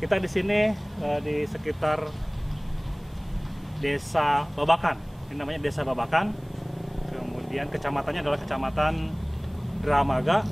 Kita di sini uh, di sekitar Desa Babakan. Ini namanya Desa Babakan. Kemudian kecamatannya adalah Kecamatan Dramaga,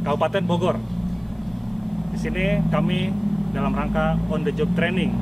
Kabupaten Bogor. Di sini kami dalam rangka on the job training.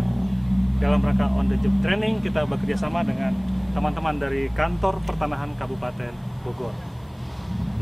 Dalam rangka on the job training kita bekerja sama dengan teman-teman dari kantor pertanahan Kabupaten Bogor.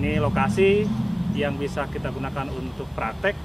Ini lokasi yang bisa kita gunakan untuk praktek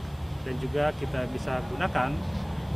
dan juga kita bisa gunakan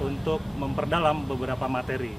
untuk memperdalam beberapa materi.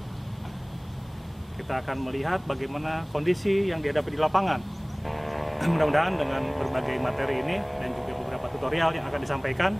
Kita akan melihat bagaimana kondisi yang dihadapi di lapangan. Mudah-mudahan dengan berbagai materi ini dan juga beberapa tutorial yang akan disampaikan,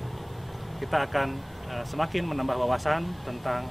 kita akan uh, semakin menambah wawasan tentang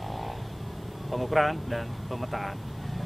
pengukuran dan pemetaan.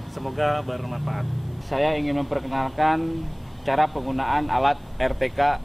Semoga bermanfaat. Saya ingin memperkenalkan cara penggunaan alat RTK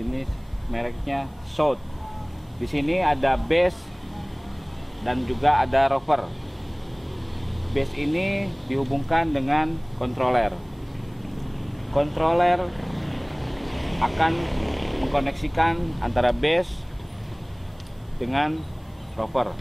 jenis mereknya SOUT. Di sini ada base dan juga ada rover. Base ini dihubungkan dengan controller. Controller akan mengkoneksikan antara base dengan rover.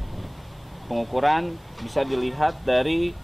Pengukuran bisa dilihat dari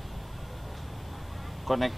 konek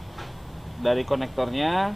dari konektornya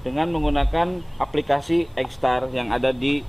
dengan menggunakan aplikasi Xstar yang ada di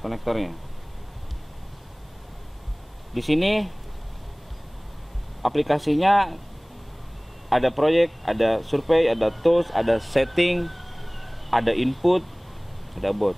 konektornya. Di sini aplikasinya ada proyek, ada survei, ada tools, ada setting, ada input, ada bot.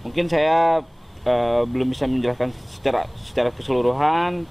Mungkin saya uh, belum bisa menjelaskan secara secara keseluruhan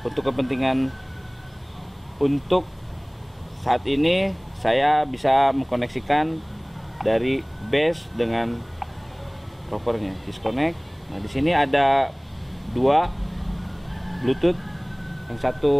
untuk kepentingan untuk saat ini saya bisa mengkoneksikan dari base dengan rovernya. Disconnect. Nah di sini ada dua bluetooth. Yang satu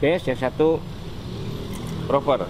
base yang satu rover.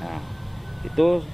Nah itu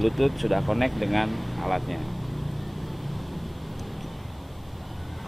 Bluetooth sudah connect dengan alatnya.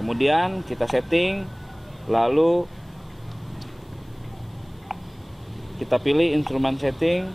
Kemudian kita setting, lalu kita pilih instrumen setting,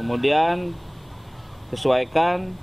kemudian sesuaikan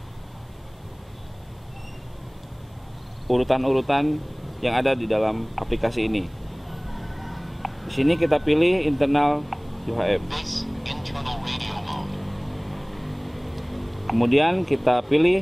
urutan-urutan yang ada di dalam aplikasi ini. Di sini kita pilih internal UHF. Kemudian kita pilih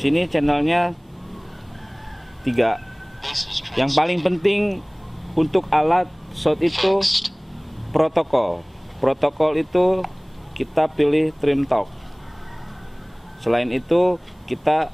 sini channelnya tiga. Yang paling penting untuk alat shot itu protokol. Protokol itu kita pilih trim talk selain itu kita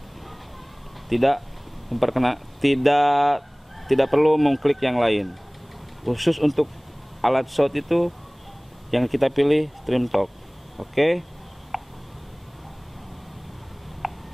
tidak memperkena tidak tidak perlu mengklik yang lain. Khusus untuk alat shot itu yang kita pilih trim talk oke? okay?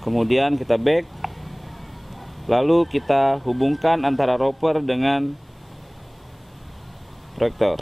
Kemudian kita back. Lalu kita hubungkan antara roper dengan proyektor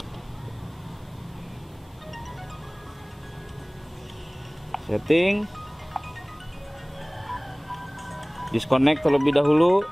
setting. Disconnect terlebih dahulu.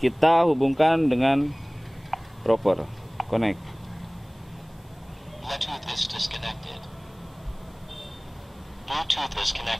Kita hubungkan dengan roper. Connect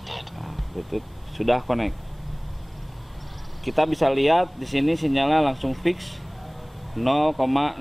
Nah, Bluetooth sudah connect. Kita bisa lihat di sini sinyalnya langsung fix 0,008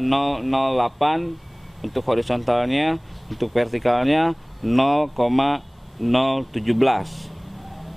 untuk horizontalnya, untuk vertikalnya 0,017.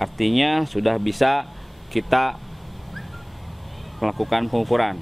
Artinya sudah bisa kita melakukan pengukuran.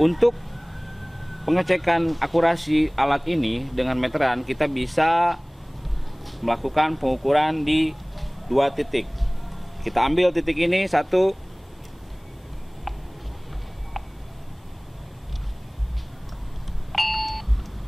Untuk pengecekan akurasi alat ini dengan meteran kita bisa melakukan pengukuran di dua titik. Kita ambil titik ini satu.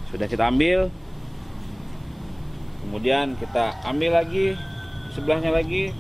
Sudah kita ambil. Kemudian kita ambil lagi sebelahnya lagi.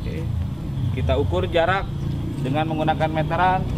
Oke. kita ukur jarak dengan menggunakan meteran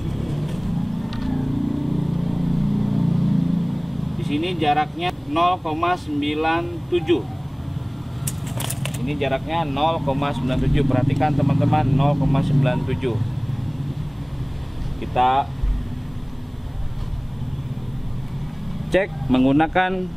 sini jaraknya 0,97 ini jaraknya 0,97. Perhatikan teman-teman 0,97. Kita cek menggunakan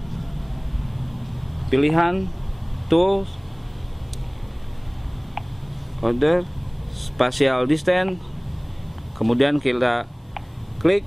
pilihan tools order spatial distance kemudian kita klik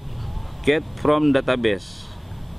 get from database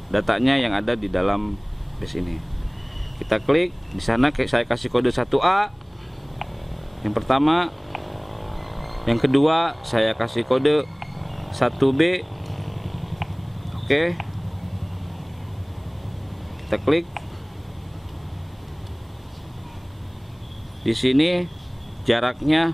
datanya yang ada di dalam base ini kita klik di sana saya kasih kode 1A yang pertama. Yang kedua saya kasih kode 1B oke. Kita klik. Di sini jaraknya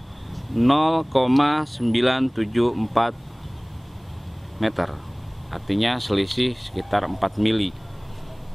0,974 meter artinya selisih sekitar 4 mili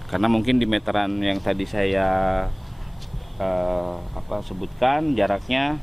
karena mungkin di meteran yang tadi saya uh, apa sebutkan jaraknya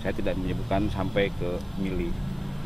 saya tidak menyebutkan sampai ke mili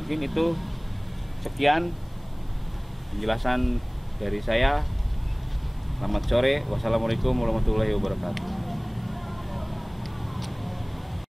mungkin itu sekian penjelasan dari saya Selamat sore. Wassalamualaikum warahmatullahi wabarakatuh.